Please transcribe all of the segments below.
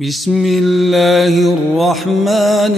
بسم الله الرحمن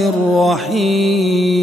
الرحيم.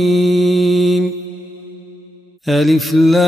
ألف لام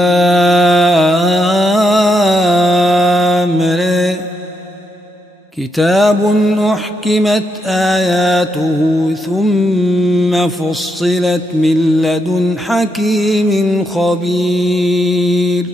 كتاب أحكمت آياته ثم فصلت من لدن حكيم خبير.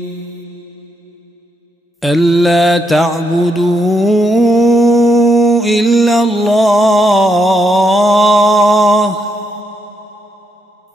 ألا تعبدون إلا الله.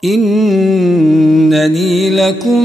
إنني لكم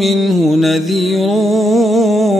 منه نذير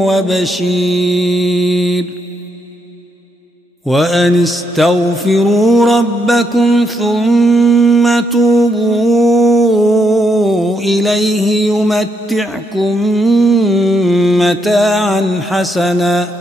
وبشير. وأن استغفروا ربكم ثم توبوا إليه يمتعكم متاعا حسناً.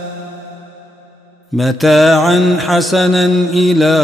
متاعا حسنا إلى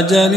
أجل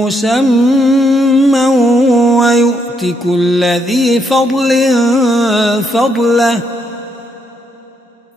مسمى ويؤت كل ذي فضل فضله.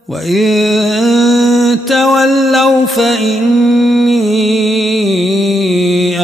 وإن تولوا فإني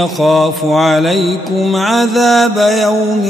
أخاف عليكم عذاب يوم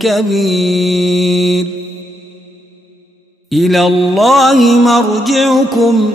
كبير. إلى الله مرجعكم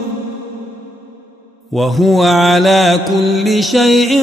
وهو على كل شيء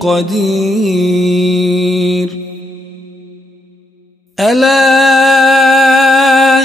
قدير. ألا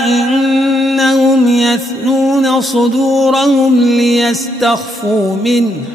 إنهم يثنون صدورهم ليستخفوا منه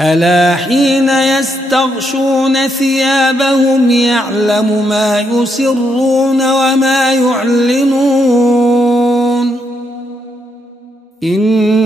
ألا حين يستغشون ثيابهم يعلم ما يسرون وما يعلنون؟ إنه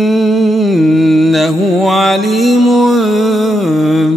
عليم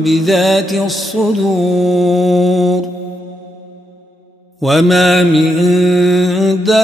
بذات الصدور. وما من دابة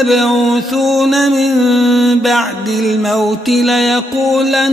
مبعوثون من بعد الموت ليقولن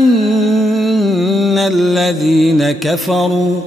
الذين كفروا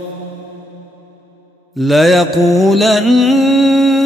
ليقولن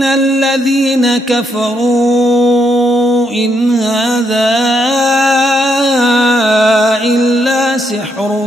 الذين كفروا إن هذا إلا سحر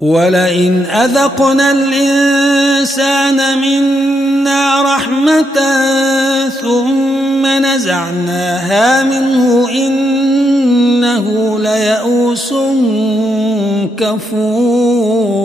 ولئن أذقنا الإنسان منا رحمة ثم نزعناها منه إنه ليئوس كفور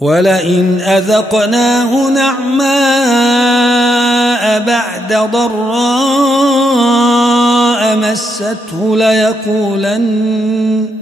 ولئن أذقناه نعماء بعد ضراء مسته ليقولن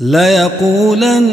ليقولن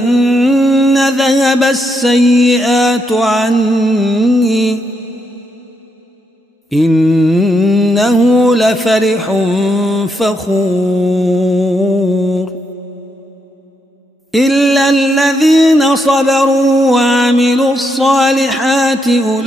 ذهب السيئات عني إنه لفرح فخور. إلا الذين صبروا وعملوا الصالحات أولئك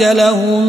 لهم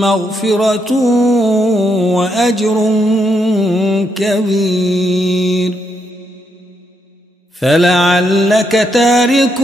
مغفرة وأجر كبير فلعلك تارك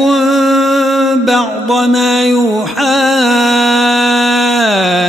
بعض ما يوحى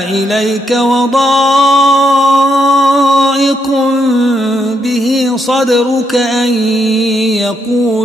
إليك وضائق صدرك أن يقولوا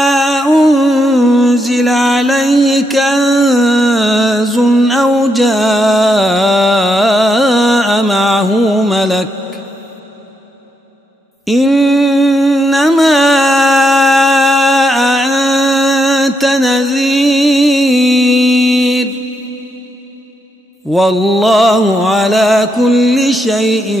والله على كل شيء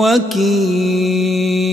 وكيل.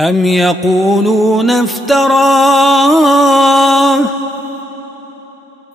أم يقولون افتراه؟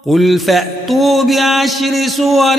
قل فأتوا بعشر سور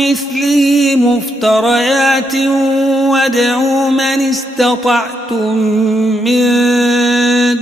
مثله مفتريات وادعوا من استطعتم من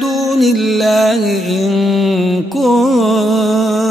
دون الله إن كنتم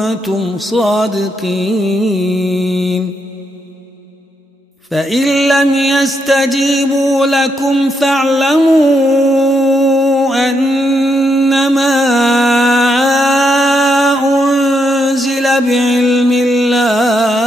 صادقين فإن لم يستجيبوا لكم فاعلموا أنما أنزل بعلم الله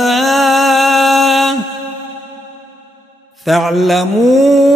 فاعلموا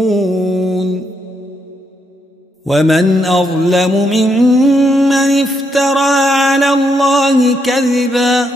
ومن أظلم ممن افترى على الله كذبا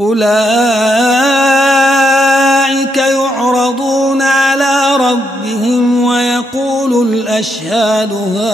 أولئك يعرضون على ربهم ويقول الأشهاد هؤلاء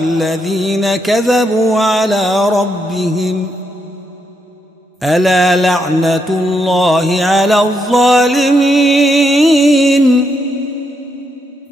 الذين كذبوا على ربهم ألا لعنة الله على الظالمين؟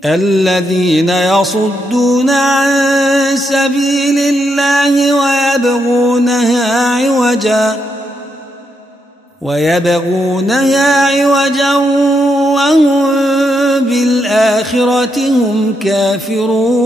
الذين يصدون عن سبيل الله ويبغونها عوجا ويبغونها عوجا وهم بالآخرة هم كافرون.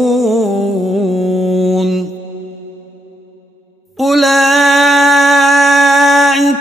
أولئك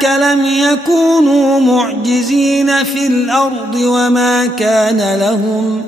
لم يكونوا معجزين في الأرض وما كان لهم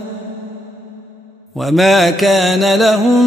وما كان لهم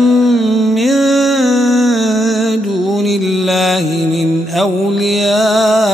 من دون الله من أولياء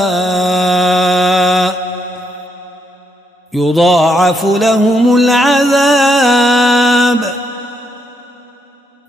يضاعف لهم العذاب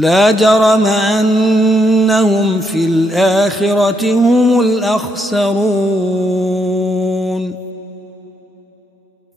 لا جرم أنهم في الآخرة هم الأخسرون.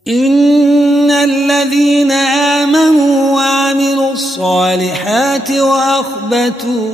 إن الذين آمنوا وعملوا الصالحات وأخبتوا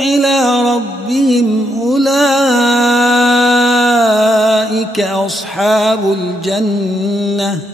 إلى ربهم أولئك أصحاب الجنة.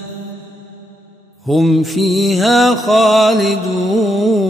هم فيها خالدون.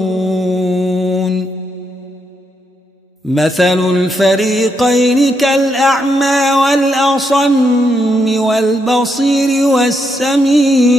مثل الفريقين كالأعمى والأصم والبصير والسميع.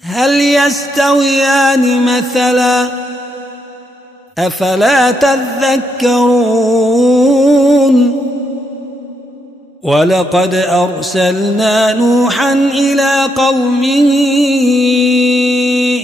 هل يستويان مثلا؟ أفلا تذكرون؟ ولقد أرسلنا نوحا إلى قومه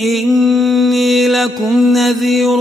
إني لكم نذير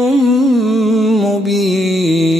مبين.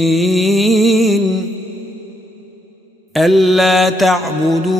ألا تعبدوا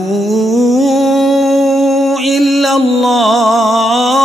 إلا الله.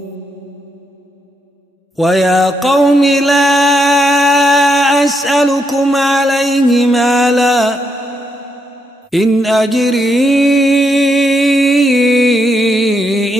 ويا قوم لا أسألكم عليه مالا. إن أجري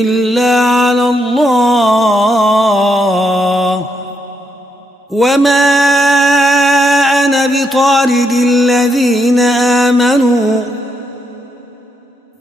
إلا على الله. وما أنا بطارد الذين آمنوا.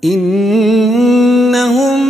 إنهم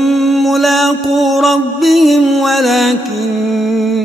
ملاقو ربهم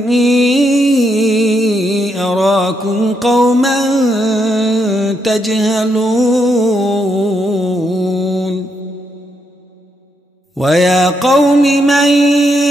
ولكني أراكم قوما تجهلون. ويا قوم من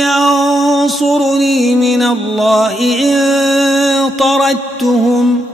ينصرني من الله إن طردتهم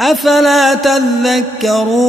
أفلا تذكرون؟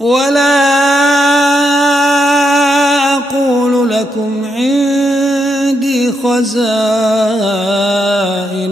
ولا خزائن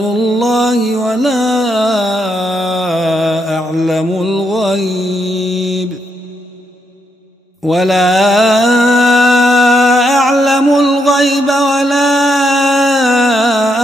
الله ولا أعلم الغيب ولا أعلم الغيب ولا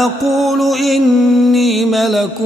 أقول إني ملك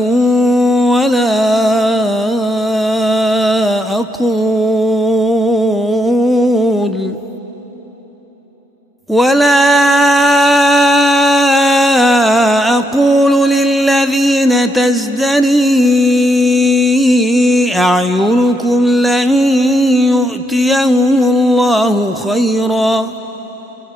ولا أقول ولا تزدري أعينكم لن يؤتيهم الله خيرا.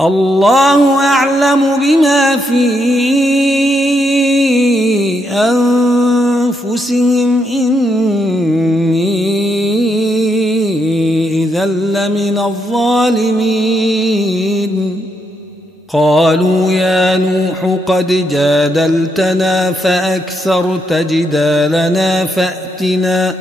الله أعلم بما في أنفسهم. إني إذا لمن الظالمين. قالوا يا نوح قد جادلتنا فأكثرت جدالنا فأتنا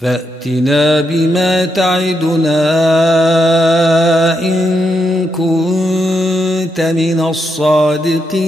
فأتنا بما تعدنا إن كنت من الصادقين.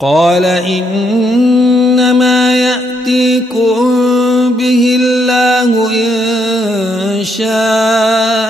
قال إنما يأتيكم به الله إن شاء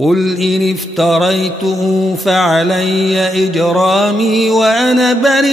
قل إن افتريته فعلي إجرامي وأنا بريء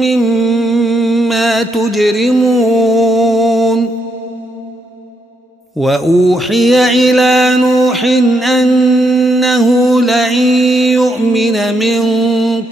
مما تجرمون وأوحي إلى نوح أنه لن يؤمن من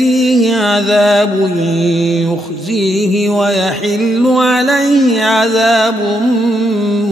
يأتيه عذاب يخزيه ويحل عليه عذاب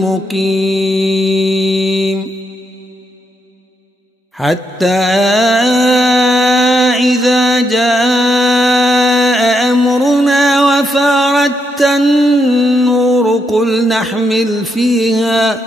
مقيم. حتى إذا جاء أمرنا وفارت النور قل نحمل فيها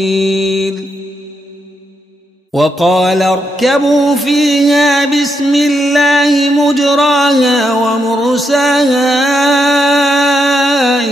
وقال اركبوا فيها بسم الله مجراها ومرساها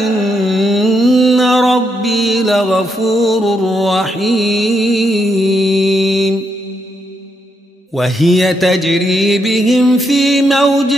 إن ربي لغفور رحيم وهي تجري بهم في موج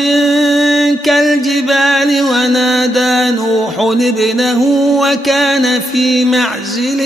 كالجبال ونادى نوح ابنه وكان في معزل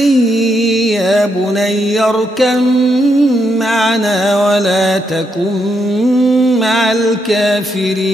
يا بني اركم معنا ولا تكن مع الكافرين.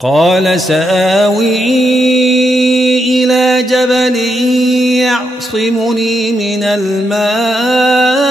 قال سآوي إلى جبل يعصمني من الماء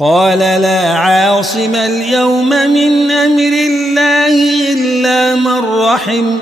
قال لا عاصم اليوم من أمر الله إلا من رحم.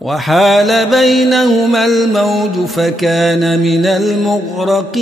وحال بينهما الموج فكان من المغرقين.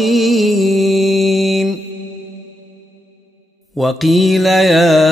وقيل يا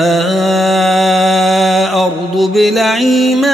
أرض بلعي ماءك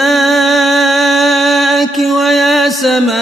ويا سماء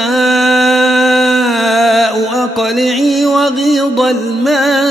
أقلعي وغيض الماء.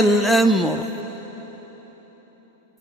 وقضي الأمر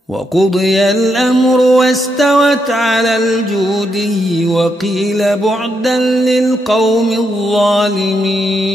وقضي الأمر واستوت على الجودي وقيل بعدا للقوم الظالمين.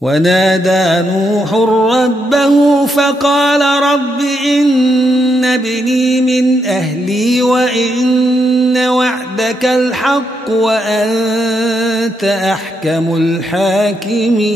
ونادى نوح ربه فقال رب إن ابني من أهلي وإن وعدك الحق وأنت أحكم الحاكمين.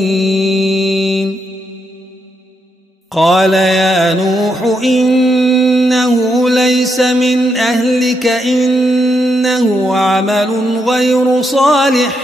قال يا نوح إنه ليس من أهلك إنه عمل غير صالح.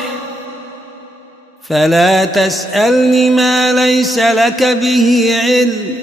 فلا تسألني ما ليس لك به علم.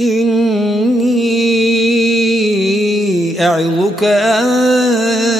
إني أعظك أن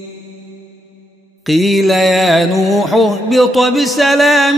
قيل يا نوح اهبط بسلام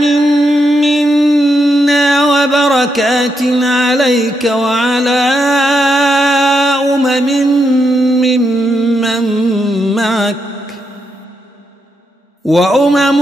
منا وبركات عليك وعلى أمم ممن معك وأمم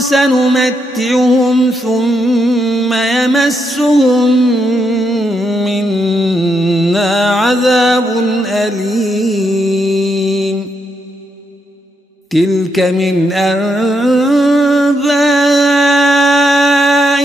سنمتعهم ثم يمسهم منا عذاب أليم. تلك من أنباء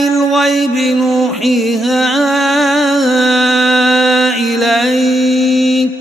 الغيب نوحيها إليك.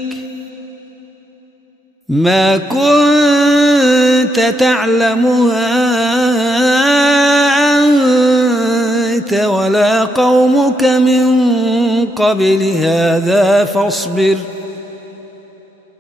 ما كنت تعلمها ولا قومك من قبل هذا فاصبر.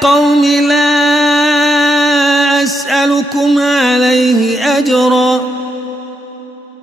قوم لا أسألكم عليه أجرا.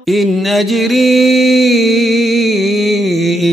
إن أجري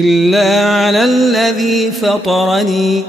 إلا على الذي فطرني.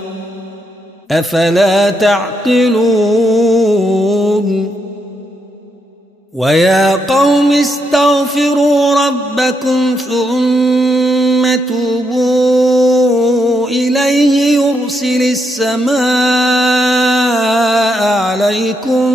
أفلا تعقلون؟ ويا قوم استغفروا ربكم ثم توبوا. إليه يرسل السماء عليكم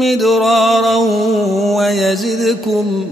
مدرارا ويزدكم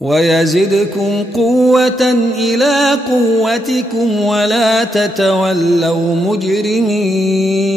ويزدكم قوة إلى قوتكم ولا تتولوا مجرمين.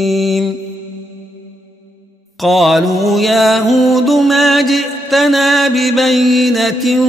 قالوا يا هود ما جئتنا ببينة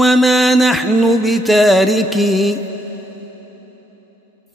وما نحن بتاركي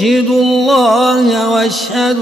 أشهد الله واشهدوا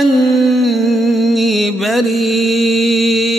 أني بريء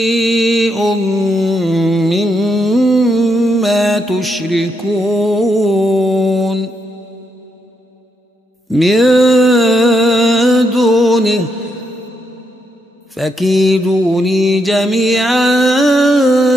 مما تشركون. من دونه فكيدوني جميعا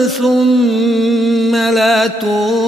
ثم لا تنظرون.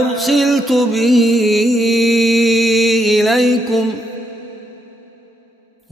أرسلت به إليكم ۖ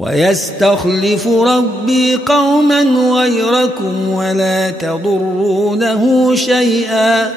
ويستخلف ربي قوما غيركم ولا تضرونه شيئا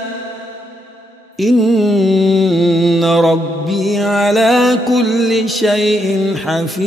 إن ربي على كل شيء حفيظ.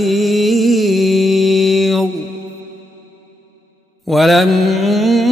ولما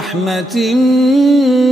برحمة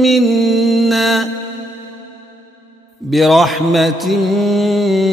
منا. برحمة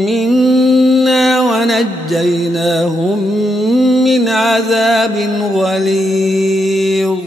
منا ونجيناهم من عذاب غليظ.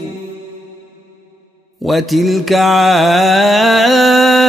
وتلك عاد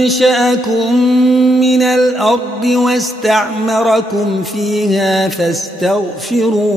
أنشأكم من الأرض واستعمركم فيها فاستغفروه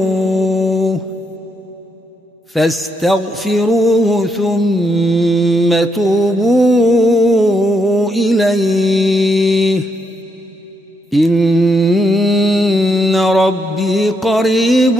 فاستغفروه ثم توبوا إليه. إن ربي قريب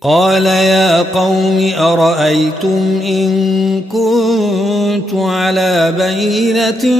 قال يا قوم أرأيتم إن كنت على بينة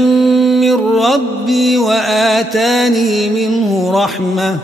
من ربي وآتاني منه رحمة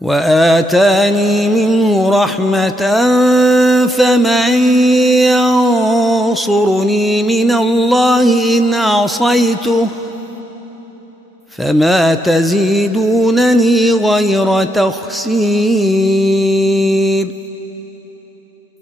وآتاني منه رحمة فمن ينصرني من الله إن عصيته فما تزيدونني غير تخسير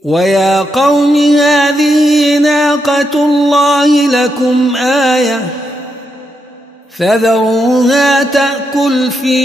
ويا قوم هذه ناقة الله لكم آية فذروها تأكل في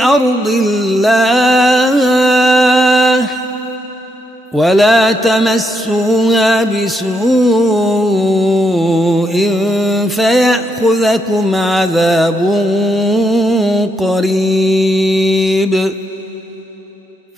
أرض الله ولا تمسوها بسوء فيأخذكم عذاب قريب.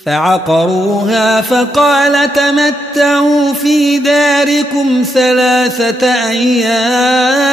فعقروها فقال تمتعوا في داركم ثلاثة أيام.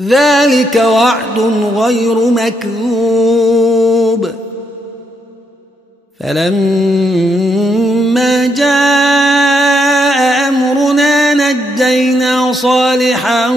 ذلك وعد غير مكذوب. فلما جاء أمرنا نجينا صالحا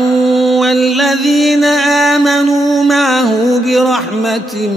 والذين آمنوا معه برحمة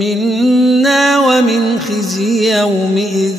منا ومن خزي يومئذ.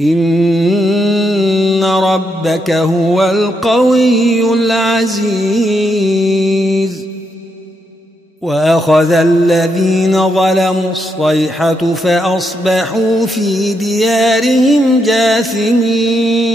إن ربك هو القوي العزيز. وأخذ الذين ظلموا الصيحة فأصبحوا في ديارهم جاثمين.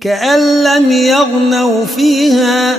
كأن لم يغنوا فيها.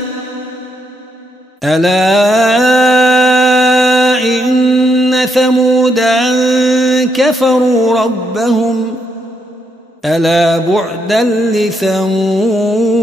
ألا إن ثمودا كفروا ربهم. ألا بعدا لثمود.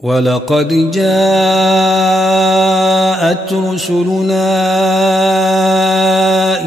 ولقد جاءت رسلنا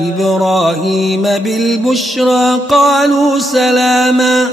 إبراهيم بالبشرى قالوا سلاما.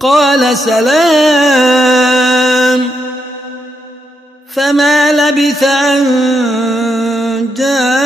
قال سلام. فما لبث أن جاء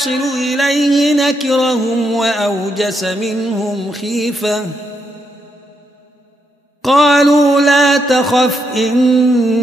تصل إليه نكرهم وأوجس منهم خيفة. قالوا لا تخف إنا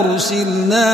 أرسلنا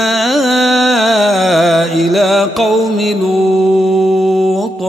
إلى قوم لوط.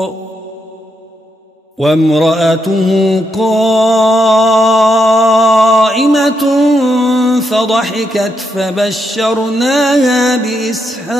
وامرأته قائمة فضحكت فبشرناها بإسحاق.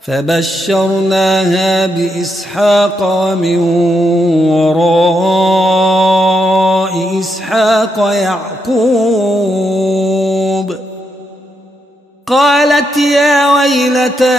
فبشرناها بإسحاق ومن وراء إسحاق يعقوب. قالت يا ويلتى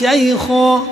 شيخا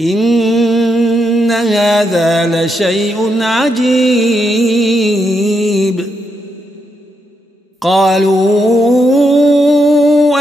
إن هذا لشيء عجيب. قالوا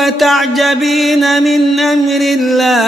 أتعجبين من أمر الله؟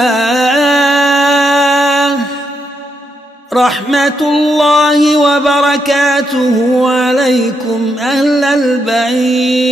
رحمة الله وبركاته عليكم أهل البيت.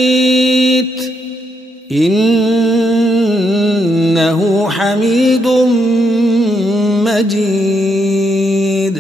إنه حميد مجيد.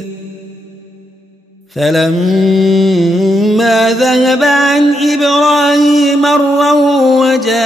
فلما ذهب عن إبراهيم مرا وجاءته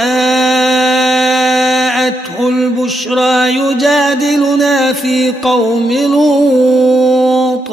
البشرى يجادلنا في قوم لوط.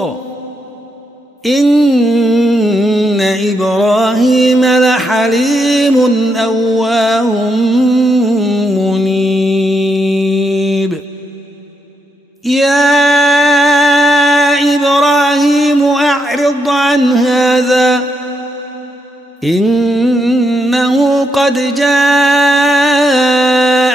إن إبراهيم لحليم أواه.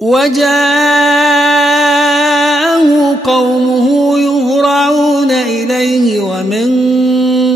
وجاءه قومه يهرعون إليه ومن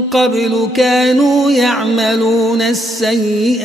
قبل كانوا يعملون السيئات.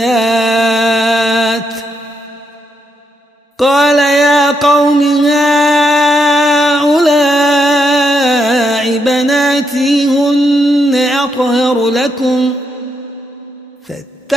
قال يا قوم هؤلاء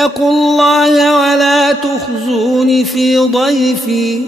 فاتقوا الله ولا تخزون في ضيفي.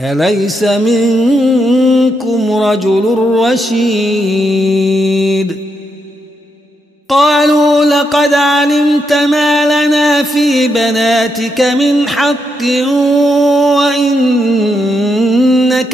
أليس منكم رجل رشيد؟ قالوا لقد علمت ما لنا في بناتك من حق وإنك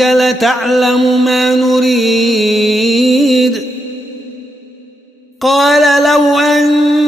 لتعلم ما نريد. قال لو أن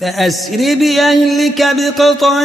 فأسر بأهلك بقطع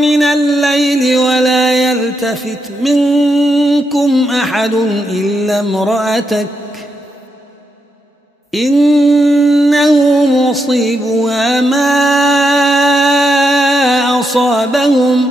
من الليل ولا يلتفت منكم أحد إلا امرأتك إنه مصيبها ما أصابهم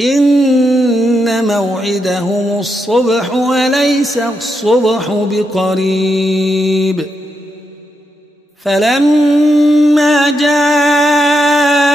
إن موعدهم الصبح وليس الصبح بقريب فلما جاء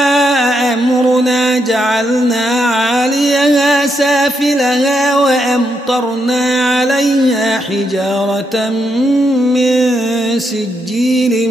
أمرنا جعلنا عاليها سافلها وأمطرنا عليها حجارة من سجيل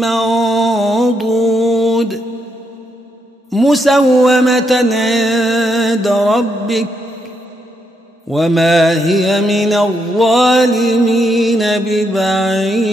منضود. مسومة عند ربك. وما هي من الظالمين ببعيد.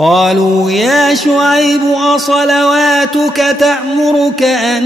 قالوا يا شعيب أصلواتك تأمرك أن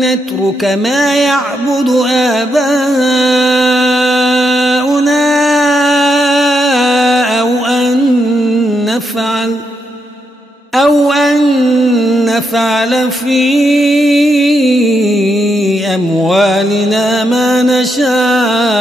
نترك ما يعبد آباؤنا أو أن نفعل أو أن نفعل في أموالنا ما نشاء.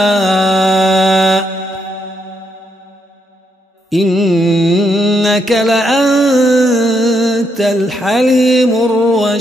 إنك لأنت الحليم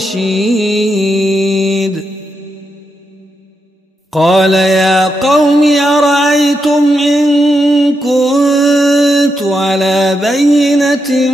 الرشيد. قال يا قوم أرأيتم إن كنت على بينة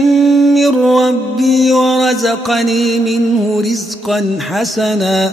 من ربي ورزقني منه رزقا حسنا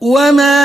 وما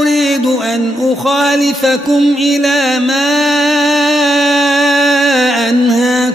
أريد أن أخالفكم إلى ما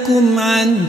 أنهاكم عنه.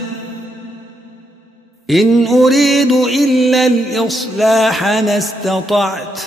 إن أريد إلا الإصلاح ما استطعت.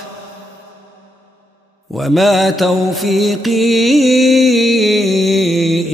وما توفيقي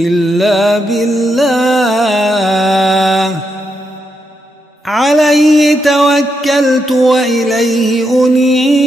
إلا بالله. عليه توكلت وإليه أنيب.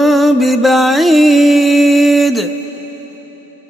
ببعيد.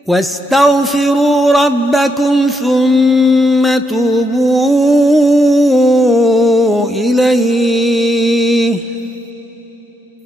واستغفروا ربكم ثم توبوا إليه.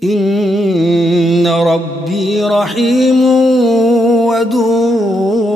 إن ربي رحيم ودود.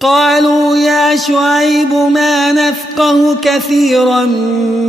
قالوا يا شعيب ما نفقه كثيرا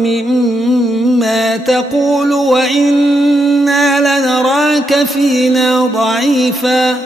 مما تقول وإنا لنراك فينا ضعيفا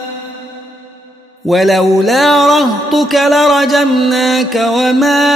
ولولا رهطك لرجمناك وما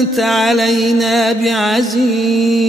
أنت علينا بعزيز.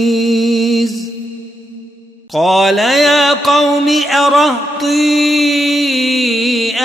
قال يا قوم أرهطي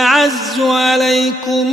أعز عليكم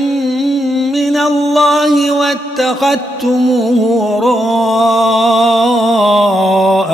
من الله واتخذتموه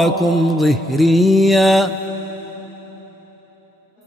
وراءكم ظهريا.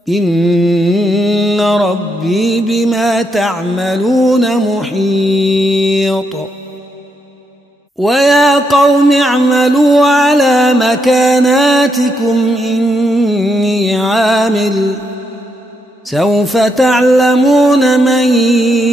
إن ربي بما تعملون محيط. ويا قوم اعملوا على مكاناتكم إني عامل سوف تعلمون من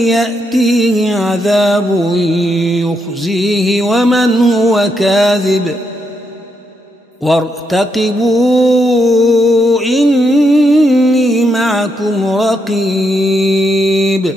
يأتيه عذاب يخزيه ومن هو كاذب. وارتقبوا إني معكم رقيب.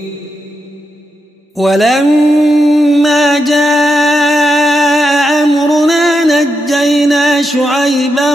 ولما جاء أمرنا نجينا شعيبا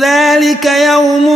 ذلك يوم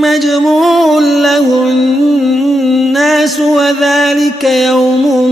مجموع له الناس وذلك يوم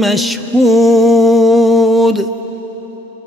مشهود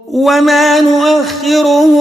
وما نؤخره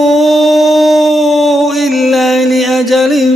إلا لأجل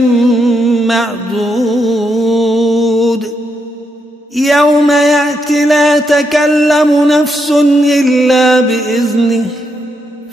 معدود يوم يأتي لا تكلم نفس إلا بإذنه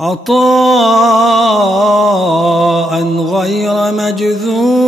عطاء غير مجذوذ.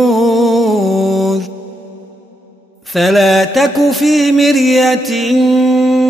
فلا تك في مرية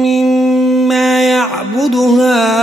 مما يعبد هؤلاء.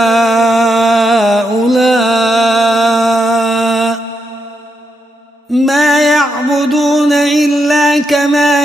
ما يعبدون إلا كما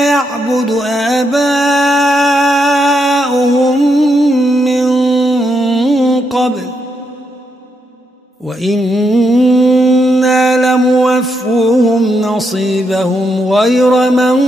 لموفوهم نصيبهم غير منقوص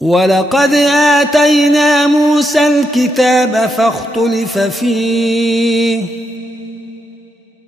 ولقد آتينا موسى الكتاب فاختلف فيه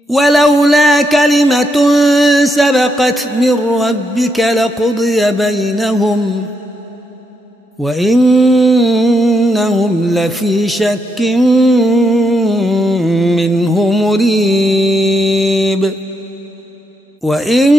ولولا كلمة سبقت من ربك لقضي بينهم وإنهم لفي شك منه مريب. وإن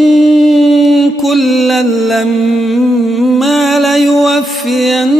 كلا لما ليوفينهم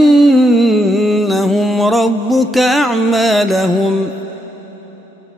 ربك أعمالهم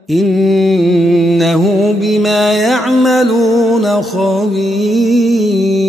إنه بما يعملون خبير.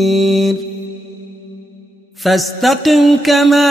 فاستقم كما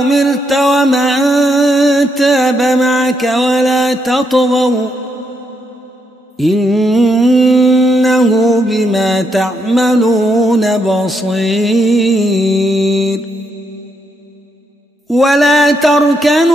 أمرت ومن تاب معك ولا تطغوا إنه بما تعملون بصير. ولا تركنوا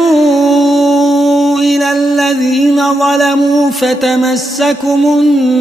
إلى الذين ظلموا فتمسكم النار.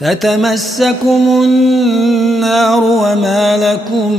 فتمسكم النار وما لكم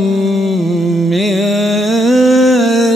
من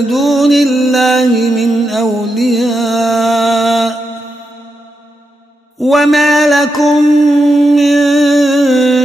دون الله من أولياء وما لكم من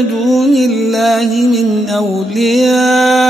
دون الله من أولياء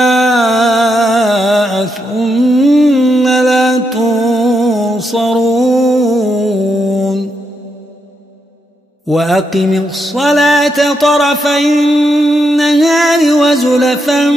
وأقم الصلاة طرفي النهار وزلفا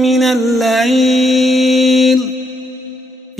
من الليل.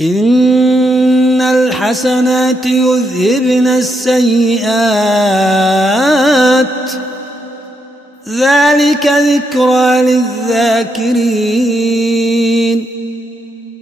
إن الحسنات يذهبن السيئات. ذلك ذكرى للذاكرين.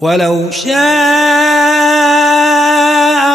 ولو شاء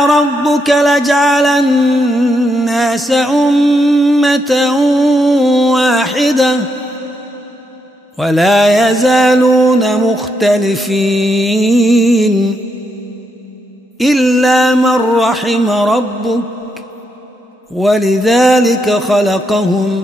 ربك لجعل الناس أمة واحدة ولا يزالون مختلفين إلا من رحم ربك ولذلك خلقهم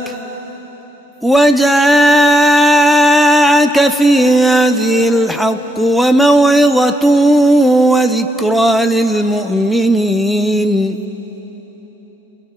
وجاءك في هذه الحق وموعظة وذكرى للمؤمنين.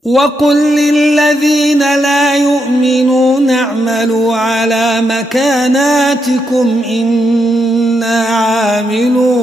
وقل للذين لا يؤمنون اعملوا على مكاناتكم إنا عاملون.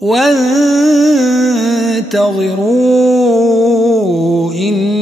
وانتظروا إنا